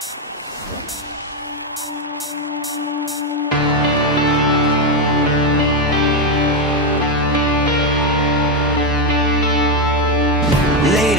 Late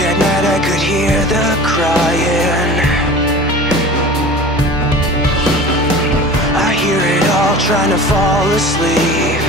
at night I could hear the crying. I hear it all trying to fall asleep.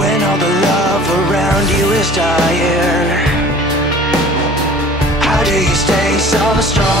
When all the love around you is dying you stay so strong?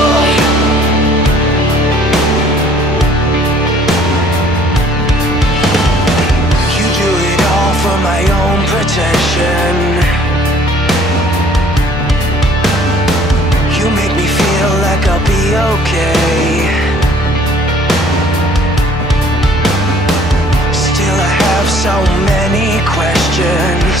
questions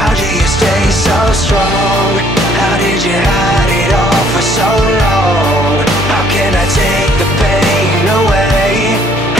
How do you stay so strong? How did you hide it all for so long? How can I take the pain away?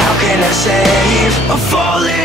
How can I save a falling